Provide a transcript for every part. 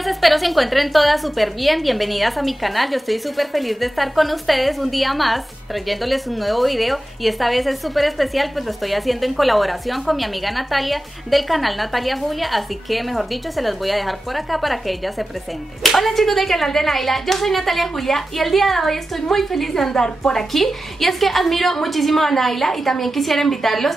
espero se encuentren todas súper bien, bienvenidas a mi canal, yo estoy súper feliz de estar con ustedes un día más trayéndoles un nuevo video. Y esta vez es súper especial pues lo estoy haciendo en colaboración con mi amiga Natalia del canal Natalia Julia, así que mejor dicho se las voy a dejar por acá para que ella se presente. Hola chicos del canal de Naila, yo soy Natalia Julia y el día de hoy estoy muy feliz de andar por aquí. Y es que admiro muchísimo a Naila y también quisiera invitarlos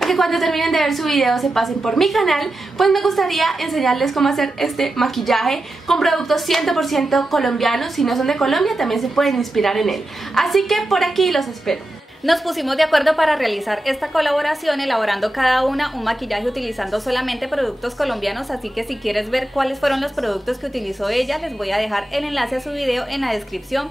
a que cuando terminen de ver su video se pasen por mi canal, pues me gustaría enseñarles cómo hacer este maquillaje con productos 100% colombianos. Si no son de Colombia, también se pueden inspirar en él. Así que por aquí los espero. Nos pusimos de acuerdo para realizar esta colaboración elaborando cada una un maquillaje utilizando solamente productos colombianos, así que si quieres ver cuáles fueron los productos que utilizó ella, les voy a dejar el enlace a su video en la descripción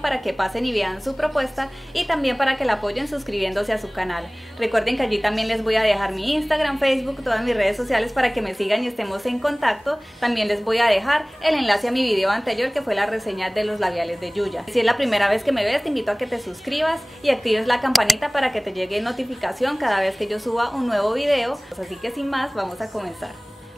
para que pasen y vean su propuesta y también para que la apoyen suscribiéndose a su canal. Recuerden que allí también les voy a dejar mi Instagram, Facebook, todas mis redes sociales para que me sigan y estemos en contacto. También les voy a dejar el enlace a mi video anterior que fue la reseña de los labiales de Yuya. Si es la primera vez que me ves, te invito a que te suscribas y actives la campanita para que te llegue notificación cada vez que yo suba un nuevo video. Así que sin más, vamos a comenzar.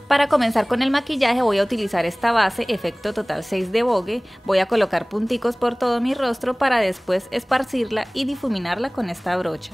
Para comenzar con el maquillaje voy a utilizar esta base Efecto Total 6 de Vogue. Voy a colocar punticos por todo mi rostro para después esparcirla y difuminarla con esta brocha.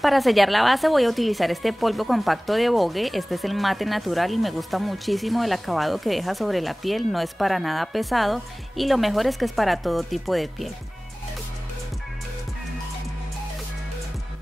Para sellar la base voy a utilizar este polvo compacto de Vogue, este es el mate natural y me gusta muchísimo el acabado que deja sobre la piel, no es para nada pesado y lo mejor es que es para todo tipo de piel.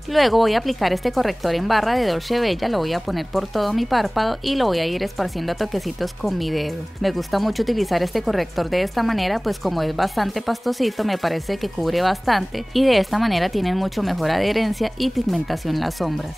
Luego voy a aplicar este corrector en barra de Dolce Bella, lo voy a poner por todo mi párpado y lo voy a ir esparciendo a toquecitos con mi dedo. Me gusta mucho utilizar este corrector de esta manera, pues como es bastante pastosito me parece que cubre bastante y de esta manera tienen mucho mejor adherencia y pigmentación las sombras.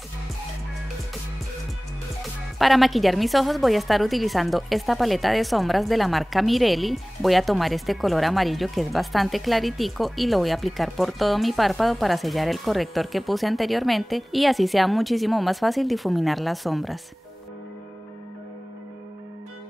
Para maquillar mis ojos voy a estar utilizando esta paleta de sombras de la marca Mirelli. Voy a tomar este color amarillo que es bastante claritico y lo voy a aplicar por todo mi párpado para sellar el corrector que puse anteriormente y así sea muchísimo más fácil difuminar las sombras.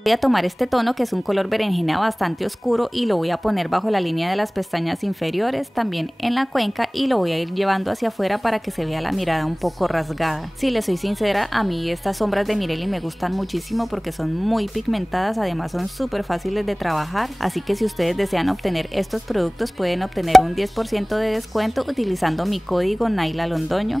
Voy a tomar este tono que es un color berenjena bastante oscuro y lo voy a poner bajo la línea de las pestañas inferiores, también en la cuenca y lo voy a ir llevando hacia afuera para que se vea la mirada un poco rasgada. Si les soy sincera, a mí estas sombras de Mirelli me gustan muchísimo porque son muy pigmentadas, además son súper fáciles de trabajar, así que si ustedes desean obtener estos productos pueden obtener un 10% de descuento utilizando mi código Naila Londoño.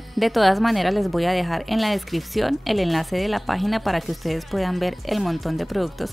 De todas maneras les voy a dejar en la descripción el enlace de la página para que ustedes puedan ver el montón de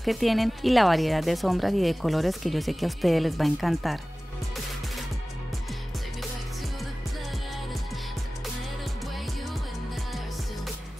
que tienen y la variedad de sombras y de colores que yo sé que a ustedes les va a encantar.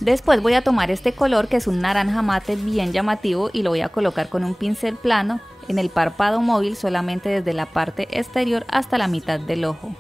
Después voy a tomar este color que es un naranja mate bien llamativo y lo voy a colocar con un pincel plano en el párpado móvil solamente desde la parte exterior hasta la mitad del ojo.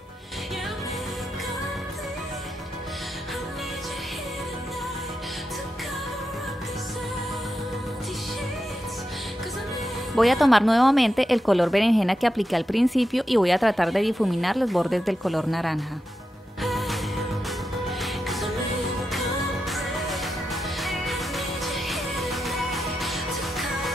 Voy a tomar nuevamente el color berenjena que apliqué al principio y voy a tratar de difuminar los bordes del color naranja.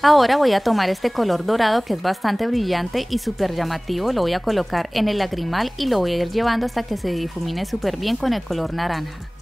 Ahora voy a tomar este color dorado que es bastante brillante y súper llamativo, lo voy a colocar en el lagrimal y lo voy a ir llevando hasta que se difumine súper bien con el color naranja.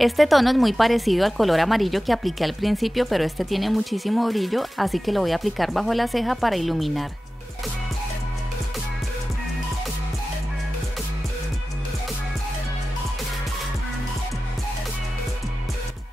Este tono es muy parecido al color amarillo que apliqué al principio, pero este tiene muchísimo brillo, así que lo voy a aplicar bajo la ceja para iluminar.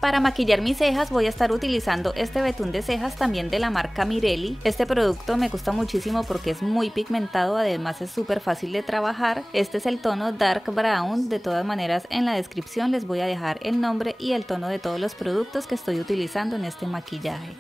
Para maquillar mis cejas voy a estar utilizando este betún de cejas también de la marca Mirelli. Este producto me gusta muchísimo porque es muy pigmentado, además es súper fácil de trabajar. Este es el tono Dark Brown, de todas maneras en la descripción les voy a dejar el nombre y el tono de todos los productos que estoy utilizando en este maquillaje.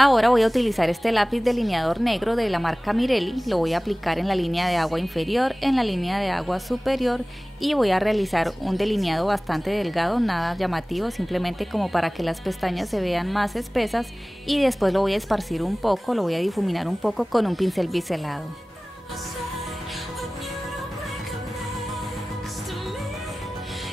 Ahora voy a utilizar este lápiz delineador negro de la marca Mirelli, lo voy a aplicar en la línea de agua inferior, en la línea de agua superior y voy a realizar un delineado bastante delgado, nada llamativo, simplemente como para que las pestañas se vean más espesas y después lo voy a esparcir un poco, lo voy a difuminar un poco con un pincel biselado.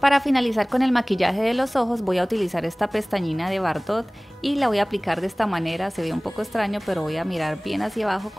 Para finalizar con el maquillaje de los ojos voy a utilizar esta pestañina de Bardot y la voy a aplicar de esta manera, se ve un poco extraño pero voy a mirar bien hacia abajo.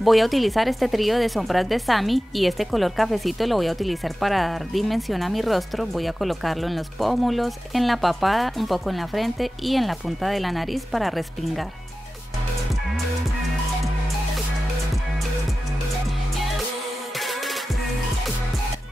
Voy a utilizar este trío de sombras de Sami y este color cafecito lo voy a utilizar para dar dimensión a mi rostro. Voy a colocarlo en los pómulos, en la papada, un poco en la frente y en la punta de la nariz para respingar.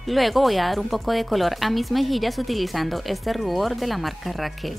Luego voy a dar un poco de color a mis mejillas utilizando este rubor de la marca Raquel.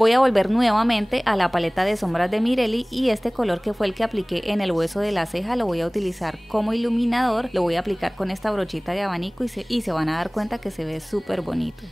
Voy a volver nuevamente a la paleta de sombras de Mirelli y este color que fue el que apliqué en el hueso de la ceja lo voy a utilizar como iluminador, lo voy a aplicar con esta brochita de abanico y se, van a dar cuenta que se ve súper bonito.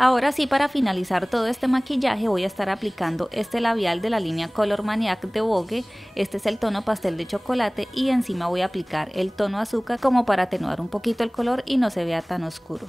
Ahora sí, para finalizar todo este maquillaje voy a estar aplicando este labial de la línea Color Maniac de Vogue. Este es el tono pastel de chocolate y encima voy a aplicar el tono azúcar como para atenuar un poquito el color y no se vea tan oscuro.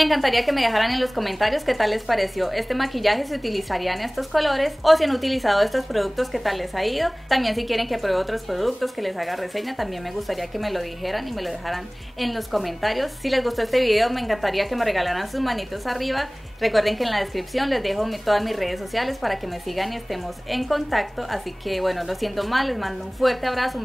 Me encantaría que me dejaran en los comentarios qué tal les pareció este maquillaje, si utilizarían estos colores o si han utilizado estos productos, qué tal les ha ido. También si quieren que pruebe otros productos, que les haga reseña, también me gustaría que me lo dijeran y me lo dejaran en los comentarios. Si les gustó este video, me encantaría que me regalaran sus manitos arriba. Recuerden que en la descripción les dejo todas mis redes sociales para que me sigan y estemos en contacto. Así que bueno, lo siento mal, les mando un fuerte abrazo, un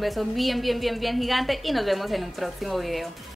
beso bien, bien, bien, bien gigante y nos vemos en un próximo video.